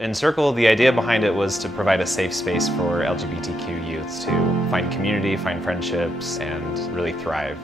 Encircle, the idea behind it was to provide a safe space for LGBTQ youths to find community, find friendships, and really thrive.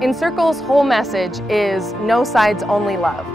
Encircle's whole message is no sides, only love.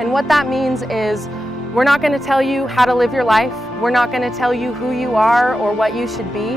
And what that means is we're not going to tell you how to live your life. We're not going to tell you who you are or what you should be,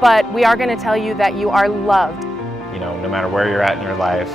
but we are going to tell you that you are loved. You know, no matter where you're at in your life,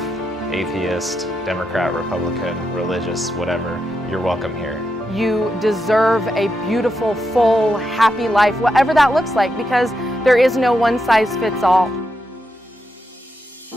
atheist, Democrat, Republican, religious, whatever, you're welcome here. You deserve a beautiful, full, happy life, whatever that looks like, because there is no one size fits all.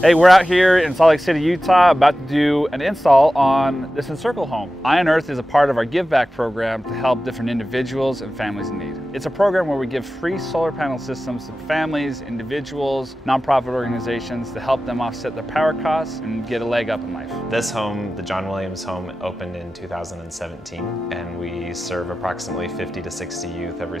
Hey, we're out here in Salt Lake City, Utah, about to do an install on this Encircle home. Ion Earth is a part of our Give Back program to help different individuals and families in need. It's a program where we give free solar panel systems to families, individuals, nonprofit organizations to help them offset their power costs and get a leg up in life. This home, the John Williams home, opened in 2017, and we serve approximately 50 to 60 youth every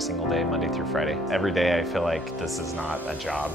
single day, Monday through Friday. Every day I feel like this is not a job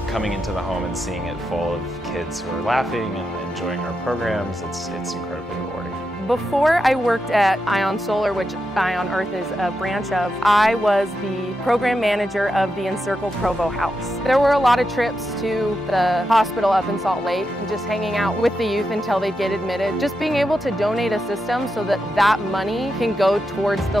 coming into the home and seeing it full of kids who are laughing and enjoying our programs, it's, it's incredibly rewarding. Before I worked at Ion Solar, which Ion Earth is a branch of, I was the program manager of the Encircle Provo House. There were a lot of trips to the hospital up in Salt Lake and just hanging out with the youth until they get admitted. Just being able to donate a system so that that money can go towards the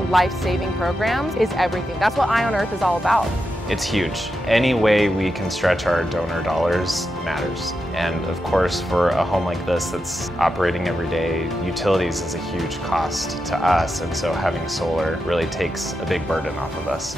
life-saving programs is everything. That's what Ion Earth is all about. It's huge. Any way we can stretch our donor dollars matters. And of course, for a home like this that's operating every day, utilities is a huge cost to us. And so having solar really takes a big burden off of us.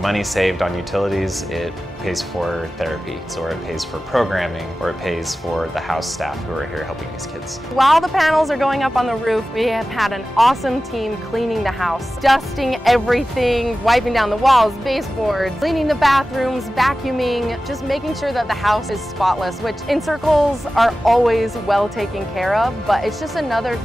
Money saved on utilities, it pays for therapy, or it pays for programming, or it pays for the house staff who are here helping these kids. While the panels are going up on the roof, we have had an awesome team cleaning the house, dusting everything, wiping down the walls, baseboards, cleaning the bathrooms, vacuuming, just making sure that the house is spotless, which encircles are always well taken care of, but it's just another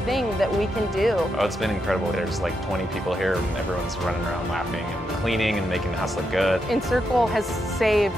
thing that we can do. Oh, it's been incredible. There's like 20 people here and everyone's running around laughing and cleaning and making the house look good. Encircle has saved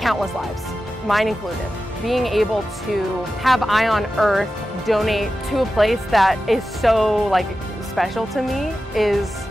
countless lives, mine included. Being able to have Ion Earth donate to a place that is so like special to me is,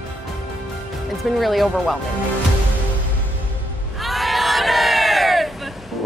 it's been really overwhelming.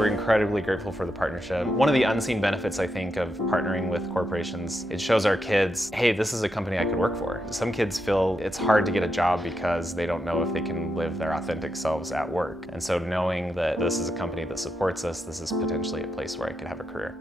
We're incredibly grateful for the partnership. One of the unseen benefits, I think, of partnering with corporations, it shows our kids, hey, this is a company I could work for. Some kids feel it's hard to get a job because they don't know if they can live their authentic selves at work. And so knowing that this is a company that supports us, this is potentially a place where I could have a career.